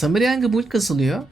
Summer Yang'ı build kasılıyor.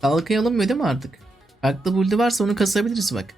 Kalkaya alınmıyor değil mi artık? Farklı build'i varsa onu kasabiliriz bak.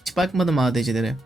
Hiç bakmadım ADC'lere.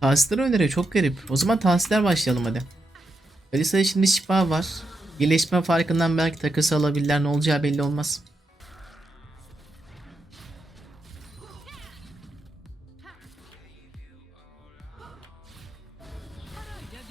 Tahsisleri öneriyor çok garip. O zaman tahsisler başlayalım hadi. Alisa'da şimdi şifa var. Birleşme farkından belki takısı alabilirler ne olacağı belli olmaz.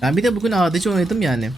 Ben bir de bugün ADC oynadım yani.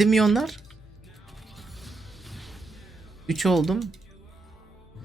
Hadi milyonlar. 3 oldum.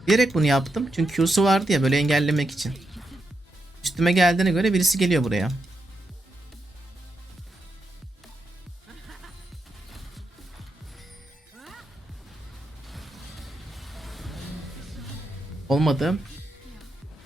Direkt bunu yaptım. Çünkü Q'su vardı ya böyle engellemek için. Üstüme geldiğine göre birisi geliyor buraya. Olmadı.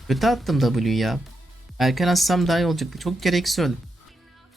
Kötü attım W ya. Erken atsam daha iyi olacaktı. Çok gereksiz öldüm.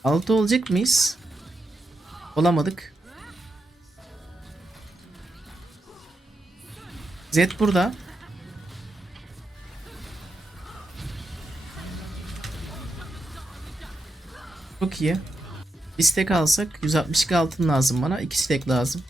6 olacak mıyız? Olamadık. Z burada. Çok iyi. Bir stack alsak 162 altın lazım bana. 2 stack lazım.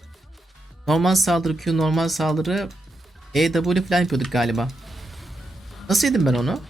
Normal saldırı Q, normal saldırı EW falan yapıyorduk galiba. Nasıl yedim ben onu?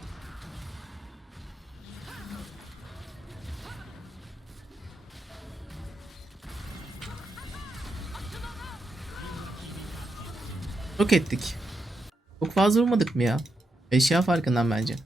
Yok ettik. Çok fazla vurmadık mı ya? Eşya farkından bence.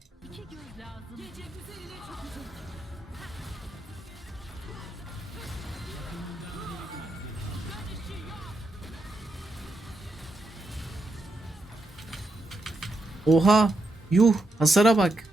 Oha! Yuh! Hasara bak.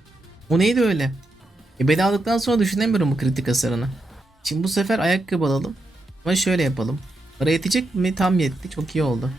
O neydi öyle? E beni aldıktan sonra düşünemiyorum bu kritik hasarını. Şimdi bu sefer ayakkabı alalım. Ama şöyle yapalım. Para yetecek mi? Tam yetti. Çok iyi oldu.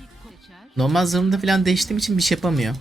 Normal zırhımda falan değiştiğim için bir şey yapamıyor.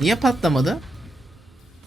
Niye patlamadı?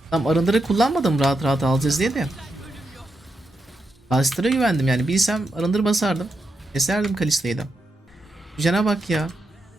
Tam arındırı kullanmadım rahat rahat alacağız diye de. Kalista'ya güvendim yani. Bilsem arındır basardım. Keserdim Kalista'yı da. Jana bak ya.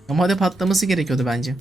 Ama hadi patlaması gerekiyordu bence.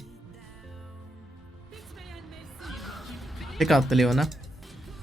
Tek attı Leon'a.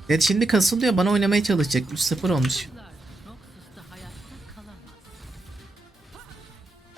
Evet şimdi kasılıyor bana oynamaya çalışacak. 3-0 olmuş.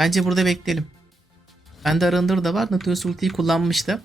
Bence burada bekleyelim. Bende arındır da var. Nautilus ultiyi kullanmıştı.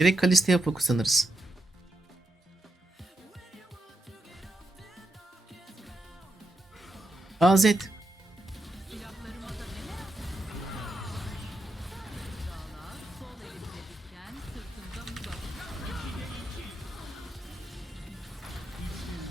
Direkt Kalista'ya fokuslanırız. Azet.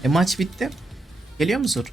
E maç bitti. Geliyor musun?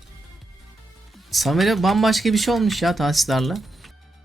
Samer'e bambaşka bir şey olmuş ya tahsislerle.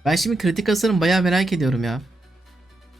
Ben şimdi kritik hasarım bayağı merak ediyorum ya.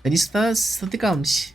Kalista statik almış.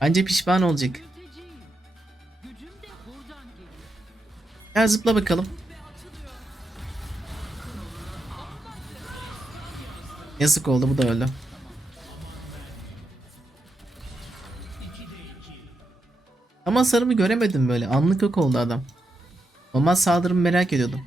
Bence pişman olacak. Gel zıpla bakalım. Yazık oldu bu da öldü. Ama hasarımı göremedim böyle. Anlık yok oldu adam. Normal saldırımı merak ediyordum.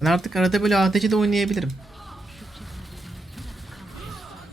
Ben artık arada böyle ADC'de oynayabilirim.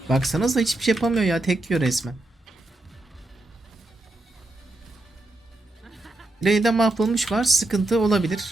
Baksanıza hiçbir şey yapamıyor ya. Tek yiyor resmen. Lane'de mahvolmuş var. Sıkıntı olabilir.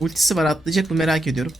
Ultisi var atlayacak mı merak ediyorum.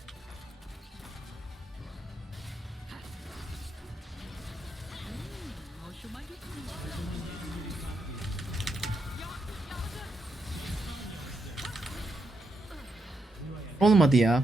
Olmadı ya.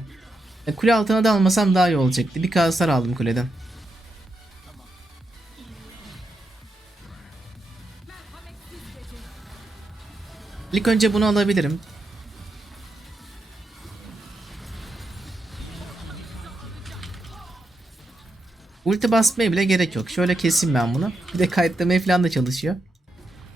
E, kule altına da almasam daha iyi olacaktı. Bir hasar aldım kuleden. İlk önce bunu alabilirim. Ulti basmaya bile gerek yok. Şöyle keseyim ben bunu. Bir de kayıtlamaya falan da çalışıyor.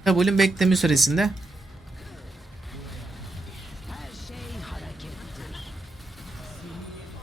W'nin bekleme süresinde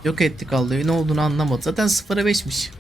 Yok ettik Allah'ı ne olduğunu anlamadı. Zaten 0'a 5'miş.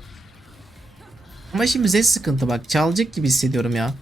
Ama şimdi Z sıkıntı bak. Çalacak gibi hissediyorum ya.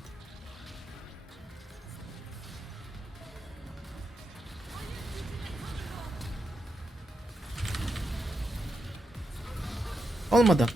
Olmadı.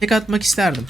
Tek atmak isterdim.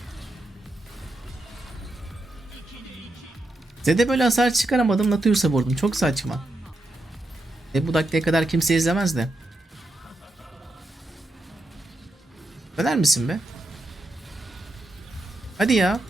Zede böyle hasar çıkaramadım. Natürs'e vurdum. Çok saçma. E bu dakikaya kadar kimse izlemez de. Döner misin be? Hadi ya.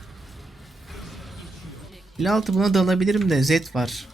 Kule altı buna dalabilirim de Z var.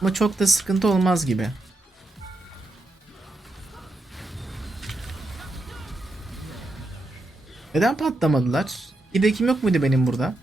Ama çok da sıkıntı olmaz gibi. Neden patlamadılar? Gidekim yok muydu benim burada?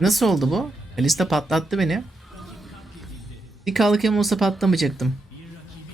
Nasıl oldu bu? Kalista patlattı beni. Bir kalkem olsa patlamayacaktım.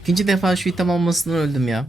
İkinci defa şu item olmasından öldüm ya.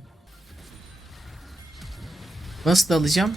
Nasıl dalacağım?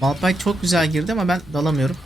Malphite çok güzel girdi ama ben dalamıyorum.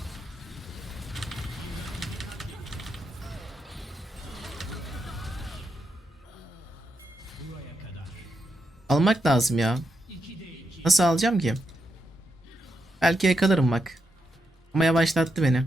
Almak lazım ya. Nasıl alacağım ki? Belki yakalarım bak. Ama yavaşlattı beni.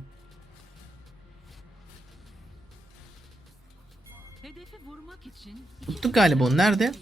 Hedefi vurmak için Tuttuk galiba onu. Nerede?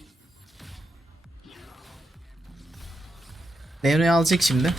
Leono'yu alacak şimdi.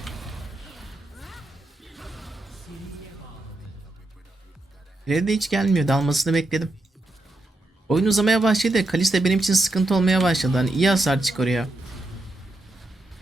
De hiç gelmiyor. Dalmasını bekledim. Oyun uzamaya başladı. Kalista benim için sıkıntı olmaya başladı. Hani iyi hasar çıkarıyor.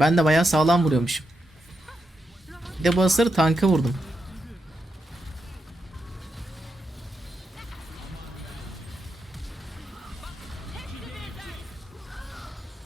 Ben de bayağı sağlam vuruyormuşum. De bu hasarı tanka vurdum.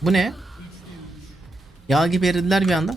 Bu ne? Yağ gibi eridiler bir anda.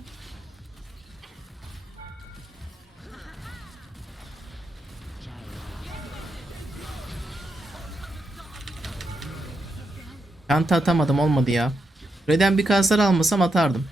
Çanta atamadım olmadı ya. Reden bir kasar almasam atardım.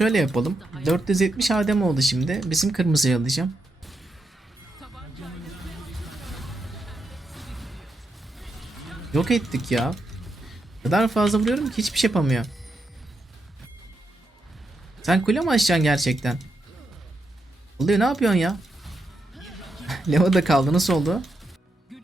Şöyle yapalım. 470 adem oldu şimdi. Bizim kırmızıyı alacağım. Yok ettik ya. O kadar fazla vuruyorum ki hiçbir şey yapamıyor. Sen kule mi açacaksın gerçekten? Oluyor ne yapıyorsun ya? Leva da kaldı nasıl oldu?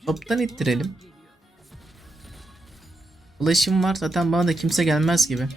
Toptan ittirelim. Ulaşım var zaten bana da kimse gelmez gibi.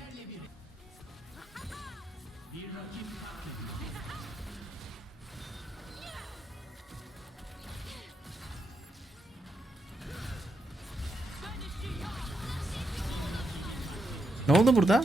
Ne oldu burada?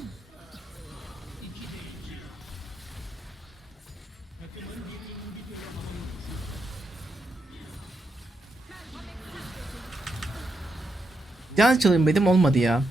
Can çalayım dedim olmadı ya.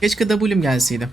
Keşke W'm gelseydi.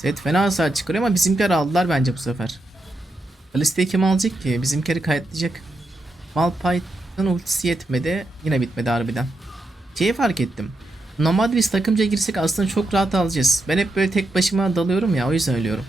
Zed fena hasar çıkarıyor ama bizimkiler aldılar bence bu sefer. Kalista'yı kim alacak ki? Bizimkileri kayıtlayacak. Malphite'ın ultisi yetmedi. Yine bitmedi harbiden. Şeyi fark ettim. Normalde biz takımca girsek aslında çok rahat alacağız. Ben hep böyle tek başıma dalıyorum ya o yüzden ölüyorum.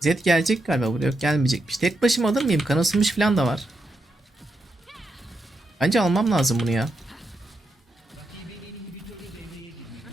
Zed gelecek galiba buraya yok gelmeyecekmiş. Tek başıma alır mıyım? Kan ısınmış falan da var. Bence almam lazım bunu ya.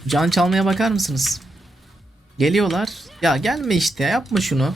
Can çalmaya bakar mısınız? Geliyorlar. Ya gelme işte yapma şunu.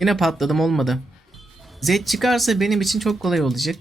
Yine patladım olmadı. Z çıkarsa benim için çok kolay olacak.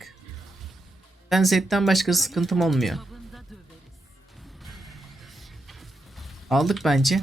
Ben Z'den başka sıkıntım olmuyor. Aldık bence.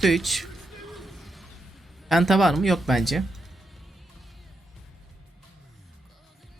Üçte üç. Penta var mı? Yok bence.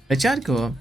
Kaçar ki o.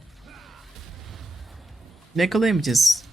Yakalayamayacağız.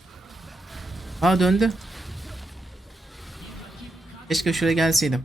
Aa döndü. Keşke şuraya gelseydim.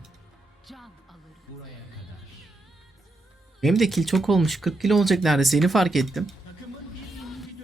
Benim de kill çok olmuş. 40 kilo olacak neredeyse. Yeni fark ettim.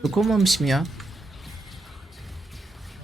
Çok olmamış mı ya?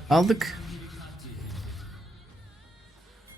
Aldık.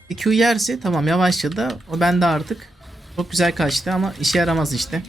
Bir Q yerse tamam yavaşladı. O bende artık. Çok güzel kaçtı ama işe yaramaz işte.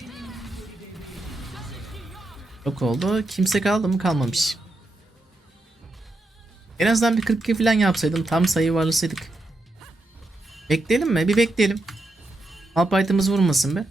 Yok oldu. Kimse kaldı mı? Kalmamış. En azından bir 42 falan yapsaydım tam sayı varlasaydık. Bekleyelim mi? Bir bekleyelim. Alpaytımız vurmasın be.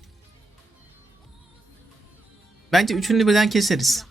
Bence üçünü birden keseriz.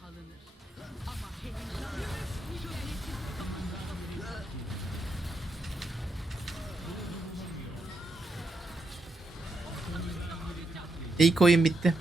İlk oyun bitti.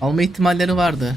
Alma ihtimalleri vardı.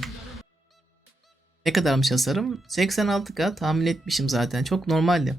Ne kadarmış hasarım? 86k tahmin etmişim zaten. Çok normaldi.